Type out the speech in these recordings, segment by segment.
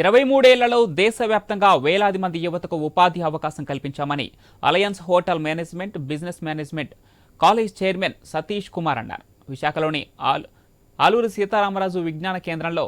ఇరవై మూడేళ్ళలో దేశవ్యాప్తంగా వేలాది మంది యువతకు ఉపాధి అవకాశం కల్పించామని alliance hotel management business management college chairman Satish Kumar అన్నారు. విశాఖలోని ఆల్ ఆలూరు సీతారామరాజు విజ్ఞాన కేంద్రంలో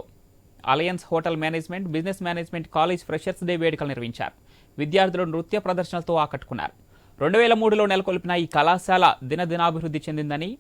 alliance hotel management business management college freshers day వేడుకలు నిర్వహించారు. విద్యార్థులు నృత్య ప్రదర్శనలతో ఆకట్టుకున్నారు. రెండు వేల మూడులో నెలకొల్పిన ఈ కళాశాల దినదినాభివృద్ధి చెందిందని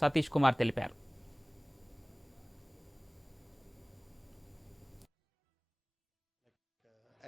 సతీష్ కుమార్ తెలిపారు.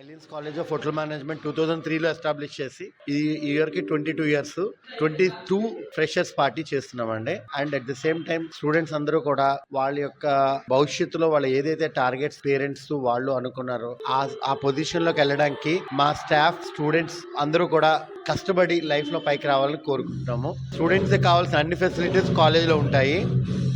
Alliance college of hotel management two thousand త్రీలో ఎస్టాబ్లిష్ చేసి ఈ ఇయర్కి twenty two years twenty two freshers party చేస్తున్నామండి. And at the same time students అందరూ కూడా వాళ్ళ యొక్క భవిష్యత్తులో వాళ్ళు ఏదైతే టార్గెట్స్ పేరెంట్స్ వాళ్ళు అనుకున్నారో ఆ ఆ పొజిషన్లోకి వెళ్ళడానికి మా స్టాఫ్ స్టూడెంట్స్ అందరూ కూడా కష్టపడి లైఫ్లో పైకి రావాలని కోరుకుంటున్నాము. స్టూడెంట్స్కి కావాల్సిన అన్ని ఫెసిలిటీస్ కాలేజ్లో ఉంటాయి.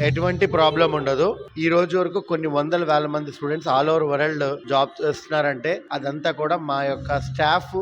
ఎటువంటి ప్రాబ్లం ఉండదు. ఈ రోజు వరకు కొన్ని వందల వేల మంది students all over world job చేస్తున్నారంటే అదంతా కూడా మా యొక్క స్టాఫ్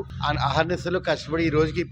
అహర్నిశలు కష్టపడి ఈ రోజుకి